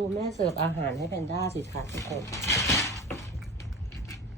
ดูแม่เสิร์ฟอาหารให้แพนด้าสิคะทุกคน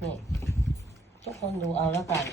นี่ทุกคนดูเอาแล้วกัน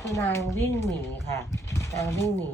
คือนางวิ่งหนีค่ะ นางวิ่งหนี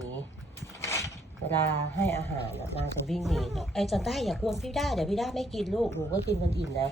เวลาให้อาหารนางจะวิ่งหนีไอ้จันต้าอย่ากวนพี่ด้าเดี๋ยวพี่ด้าไม่กินลูกหนูก็กินกันอิ่มแล้ว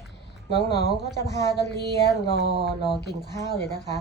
น้องๆก็จะพากันเลี้ยงรอรอกินข้าวเลยนะคะ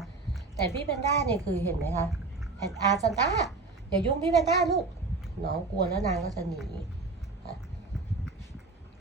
แต่พี่แพนด้าเนี่ยคือเห็นไหมคะแพนอาจันต้าอย่ายุ่งพี่แพนด้าลูกน้องกลัวแล้วนางก็จะหนี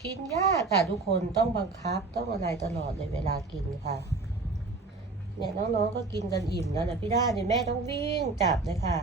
กินยากค่ะทุกคนต้องบังคับต้องอะไรตลอดเลยเวลากินค่ะ เนี่ยน้องๆก็กินกันอิ่มแล้วแต่พี่ด้าเนี่ยแม่ต้องวิ่งจับเลยค่ะ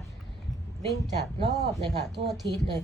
วิ่งจับรอบเลยค่ะ ทั่วทิศเลย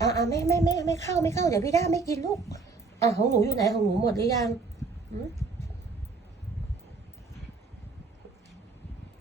อะอะไม่ไม่ไม่ไม่เข้าไม่เข้าเดี๋ยวพี่ด้าไม่กินลูกอะของหนูอยู่ไหนของหนูหมดหรือยัง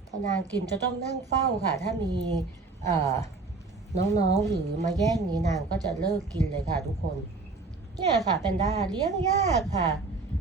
พอนางกินจะต้องนั่งเฝ้าค่ะ ถ้ามีเอ่อน้องๆหรือมาแย่งนี้นางก็จะเลิกกินเลยค่ะทุกคน เนี่ยค่ะเป็นด้าเลี้ยงยากค่ะ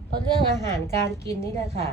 เพราะเรื่องอาหารการกินนี่แหละค่ะ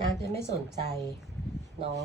นางจะไม่สนใจ น้อง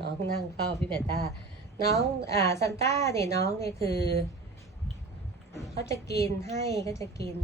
น้องนั่งเฝ้าพี่แพนด้าน้องอ่าซันต้าเนี่ยน้องเนี่ยคือเขาจะกินให้ก็จะกิน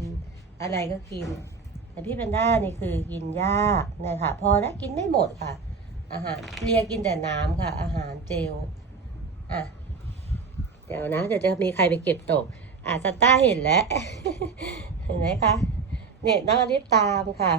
อะไรก็กิน แต่พี่แพนด้านี่คือกินยากเนี่ยค่ะพอแล้วกินไม่หมดค่ะ อาหารเรียกินแต่น้ำค่ะ อาหารเจลอะเดี๋ยวนะเดี๋ยวจะมีใครไปเก็บตก อะซันต้าเห็นแล้ว เห็นไหมคะ เนี่ยน้องอลิฟตามค่ะ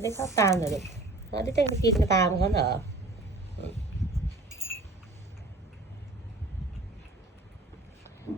ไม่เข้าตามเหรอลูกเราได้เต้นไปกินตามเขาเหรอ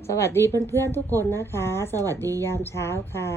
สวัสดีเพื่อนๆทุกคนนะคะ สวัสดียามเช้าค่ะ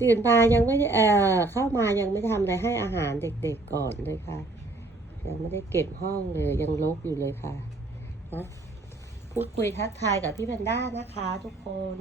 ตื่นมายังไม่เอ่อเข้ามายังไม่ทำอะไรให้อาหารเด็กๆก่อนเลยค่ะ ยังไม่ได้เก็บห้องเลยยังรกอยู่เลยค่ะนะพูดคุยทักทายกับพี่แพนด้านะคะทุกคน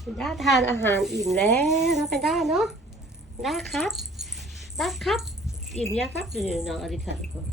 เป็นด้าทานอาหารอิ่มแล้วนะเป็นด้าเนาะได้ครับได้ครับ อิ่มยังครับเดี๋ยวน้องอลิค่ะทุกคน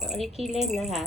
น้องอลิขี้เล่นนะคะ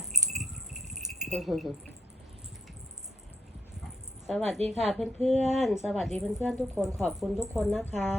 สวัสดีค่ะเพื่อนๆ สวัสดีเพื่อนๆทุกคนขอบคุณทุกคนนะคะ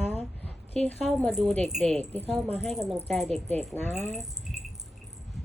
ที่เข้ามาดูเด็กๆ ที่เข้ามาให้กำลังใจเด็กๆนะ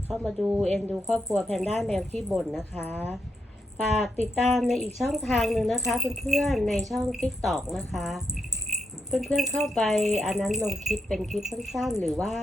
เข้ามาดูเอ็นดูครอบครัวแพนด้าแมวที่บ่นนะคะฝากติดตามในอีกช่องทางหนึ่งนะคะ เพื่อนๆในช่อง TikTok นะคะ เพื่อนๆเข้าไปอันนั้นลงคลิปเป็นคลิปสั้นๆ หรือว่า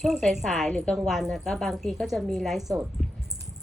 ช่วงสายๆหรือกลางวันนะก็บางทีก็จะมีไลฟ์สด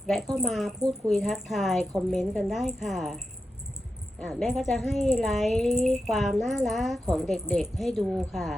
แวะเข้ามาพูดคุยทักทาย คอมเมนต์กันได้ค่ะ แม่ก็จะให้ไลฟ์ความน่ารักของเด็กๆให้ดูค่ะ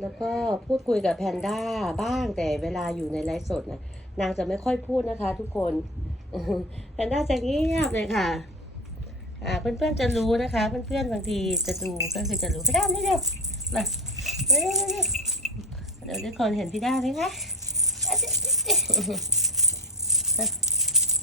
แล้วก็พูดคุยกับแพนด้าบ้างแต่เวลาอยู่ในไลฟ์สดนะนางจะไม่ค่อยพูดนะคะ ทุกคนแพนด้าจะเงียบเลยค่ะเพื่อนๆจะรู้นะคะ เพื่อนๆบางทีจะดูก็คือจะรู้พี่ด้านี่เร็วมาเร็วๆๆเดี๋ยวทุกคนเห็นพี่ด้าไหมคะ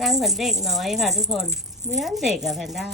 นั่งเหมือนเด็กน้อยค่ะ ทุกคน เหมือนเด็กอะแพนด้า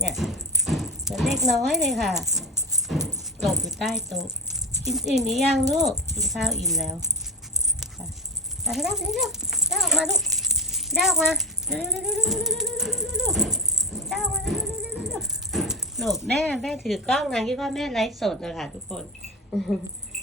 เนี่ยเหมือนเด็กน้อยเลยค่ะหลบอยู่ใต้โต๊ะกินอิ่มหรือยังลูก กินข้าวอิ่มแล้วค่ะแพนด้าเร็วๆด้าออกมาลูกด้าออกมาเร็วๆด้าออกมาหลบแม่แม่ถือกล้องนะคิดว่าแม่ไลฟ์สดนะคะทุกคน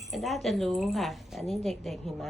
แพนด้าจะรู้ค่ะ อันนี้เด็กๆเห็นไหม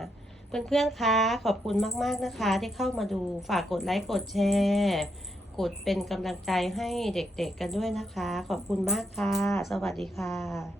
เพื่อนๆ คะ ขอบคุณมาก ๆ นะคะ ที่เข้ามาดู ฝากกดไลค์ กดแชร์ กดเป็นกำลังใจให้เด็กๆกันด้วยนะคะ ขอบคุณมากค่ะ สวัสดีค่ะ